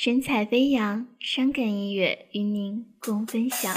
神采飞扬，伤感音乐与您共分享。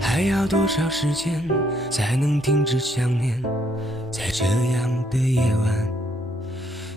还要多少时间才能停止想念？在这样的夜晚，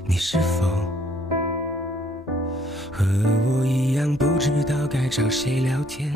你是否和我一样不知道该找谁聊天？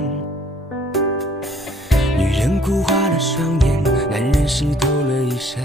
女人哭花了双眼，男人湿透了衣衫，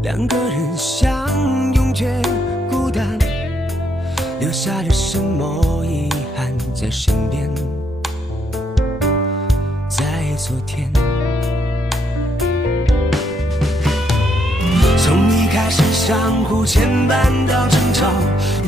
两个人相拥却孤单，留下了什么遗憾在身边？在昨天，从一开始相互牵绊到争吵，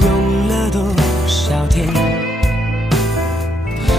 用了多少天？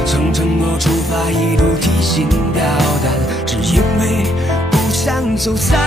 从承诺出发，一路提心吊胆，只因为不想走散。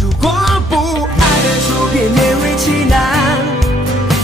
如果不爱了，就别勉为其难。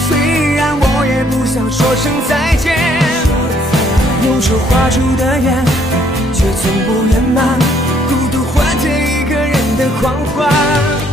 虽然我也不想说声再见。用手画出的圆，却从不圆满。孤独换着一个人的狂欢。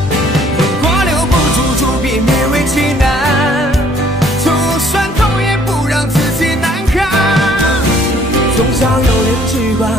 总想有人去管，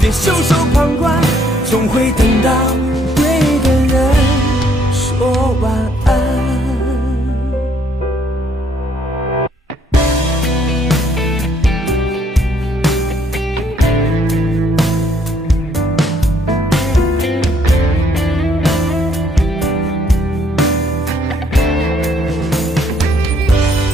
别袖手旁观。总会等到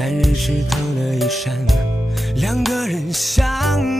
男人湿透了衣衫，两个人相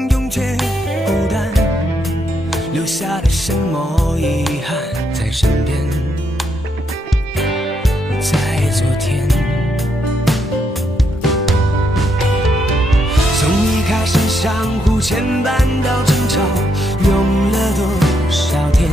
拥却孤单，留下了什么遗憾在身边？在昨天，从一开始相互牵绊到争吵，用了多少天？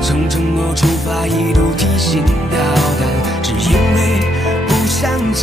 从承诺出发，一路提心吊，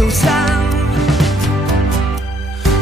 走散。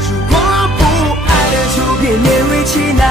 如果不爱了，就别勉为其难。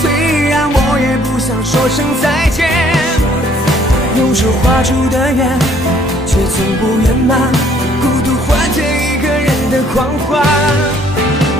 虽然我也不想说声再见，用手画出的圆，却从不圆满。孤独换着一个人的狂欢。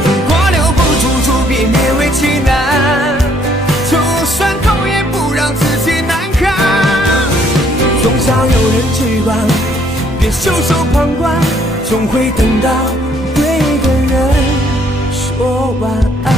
如果留不住，就别勉为其难。就算痛，也不让自己难堪。总想有人去管，别袖手旁观。总会等到对的人说晚安。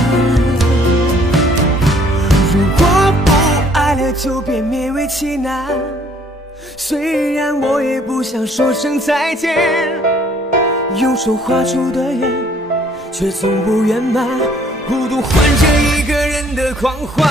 如果不爱了，就别勉为其难。虽然我也不想说声再见，用手画出的圆，却从不圆满。孤独换着一个人的狂欢。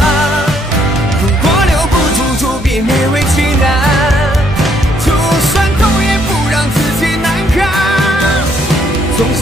如果留不住，就别勉为其难。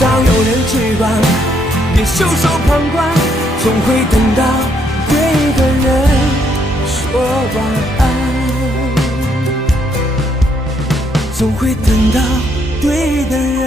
总想有人去管，别袖手旁观。总会等到对的人说晚安。总会等到对的人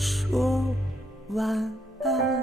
说晚安。